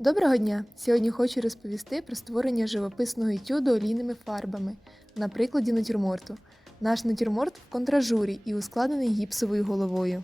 Доброго дня! Сьогодні хочу розповісти про створення живописного етюду олійними фарбами на прикладі натюрморту. Наш натюрморт в контражурі і ускладнений гіпсовою головою.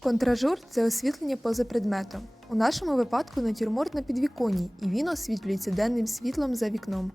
Контражур це освітлення поза предметом. У нашому випадку натюрморт на підвіконні, і він освітлюється денним світлом за вікном.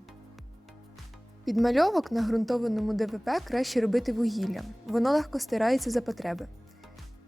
Підмальовок на ґрунтованому ДВП краще робити вугіллям. Воно легко стирається за потреби.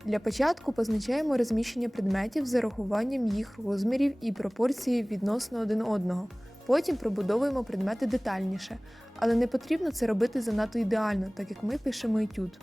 Для початку позначаємо розміщення предметів з урахуванням їх розмірів і пропорції відносно один одного. Потім пробудовуємо предмети детальніше, але не потрібно це робити занадто ідеально, так як ми пишемо етюд.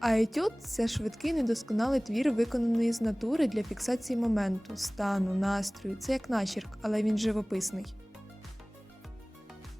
А етюд це швидкий недосконалий твір, виконаний з натури для фіксації моменту, стану, настрою. Це як начерк, але він живописний.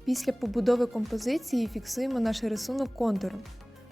Після побудови композиції фіксуємо наш рисунок контуром.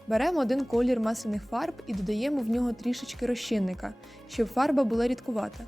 Беремо один колір масляних фарб і додаємо в нього трішечки розчинника, щоб фарба була рідкувата.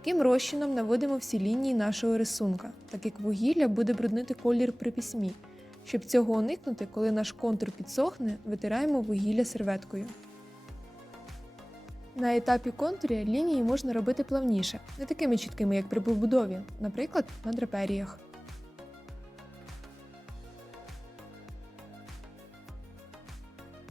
Таким розчином наводимо всі лінії нашого рисунка, так як вугілля буде бруднити колір при письмі. Щоб цього уникнути, коли наш контур підсохне, витираємо вугілля серветкою. На етапі контуря лінії можна робити плавніше, не такими чіткими, як при побудові, наприклад, на драперіях.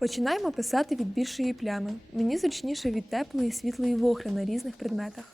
Починаємо писати від більшої плями. Мені зручніше від теплої світлої вохри на різних предметах.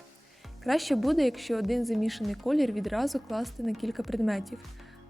Краще буде, якщо один замішаний колір відразу класти на кілька предметів.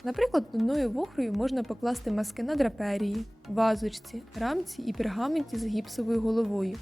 Наприклад, одною вохрою можна покласти маски на драперії, вазочці, рамці і пергаменті з гіпсовою головою,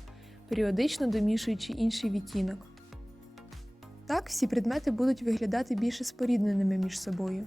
періодично домішуючи інший відтінок. Так всі предмети будуть виглядати більше спорідненими між собою.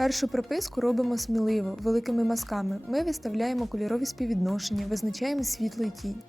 Першу прописку робимо сміливо, великими мазками. Ми виставляємо кольорові співвідношення, визначаємо світло і тінь.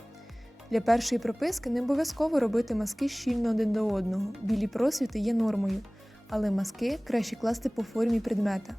Для першої прописки не обов'язково робити мазки щільно один до одного. Білі просвіти є нормою, але мазки краще класти по формі предмета.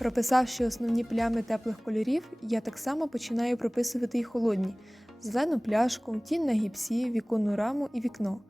Прописавши основні плями теплих кольорів, я так само починаю прописувати і холодні: зелену пляшку, тінь на гіпсі, віконну раму і вікно.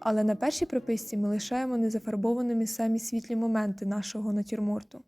Але на першій прописці ми лишаємо незафарбованими самі світлі моменти нашого натюрморту.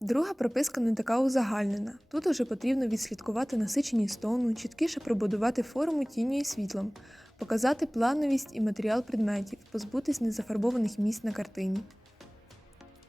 Друга прописка не така узагальнена. Тут уже потрібно відслідкувати насиченість тону, чіткіше пробудувати форму тінню і світлом, показати плановість і матеріал предметів, позбутись незафарбованих місць на картині.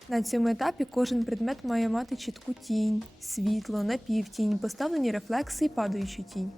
На цьому етапі кожен предмет має мати чітку тінь, світло, напівтінь, поставлені рефлекси і падаючу тінь.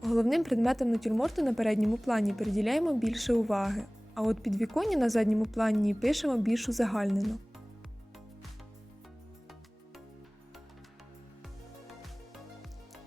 Головним предметам натюрморту на передньому плані приділяємо більше уваги, а от підвіконня на задньому плані пишемо більш узагальнено.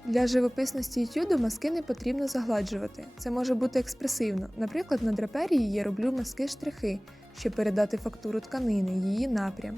Для живописності етюду маски не потрібно загладжувати. Це може бути експресивно. Наприклад, на драперії я роблю маски-штрихи, щоб передати фактуру тканини, її напрям.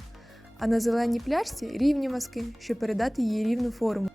А на зеленій пляшці рівні маски, щоб передати її рівну форму.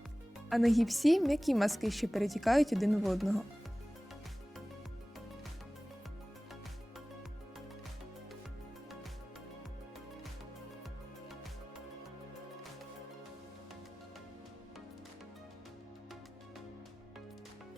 А на гіпсі м'які маски, що перетікають один в одного.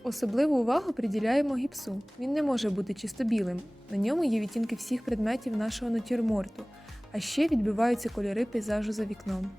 Особливу увагу приділяємо гіпсу. Він не може бути чисто білим. На ньому є відтінки всіх предметів нашого натюрморту, а ще відбиваються кольори пейзажу за вікном.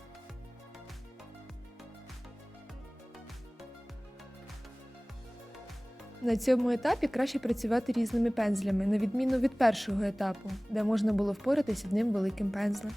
На цьому етапі краще працювати різними пензлями, на відміну від першого етапу, де можна було впоратись одним великим пензлем.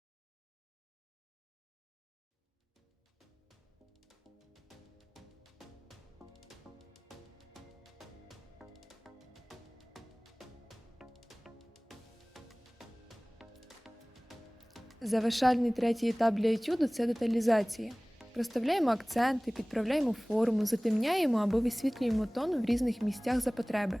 Завершальний третій етап для етюду це деталізація. Проставляємо акценти, підправляємо форму, затемняємо або висвітлюємо тон в різних місцях за потреби.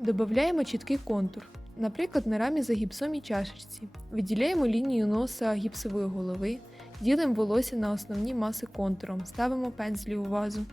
Додаємо чіткий контур, наприклад, на рамі за гіпсом і чашечці. Виділяємо лінію носа гіпсової голови, ділимо волосся на основні маси контуром, ставимо пензлі у вазу.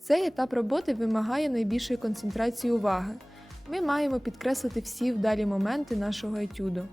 Цей етап роботи вимагає найбільшої концентрації уваги. Ми маємо підкреслити всі вдалі моменти нашого етюду.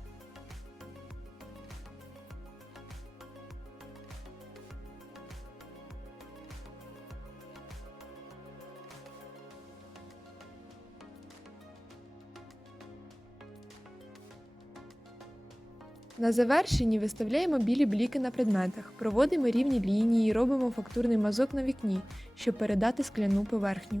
На завершенні виставляємо білі бліки на предметах, проводимо рівні лінії, робимо фактурний мазок на вікні, щоб передати скляну поверхню.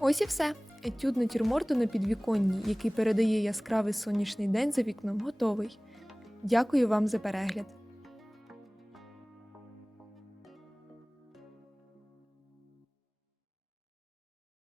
Ось і все. Етюд натюрморту на підвіконні, який передає яскравий сонячний день за вікном, готовий. Дякую вам за перегляд!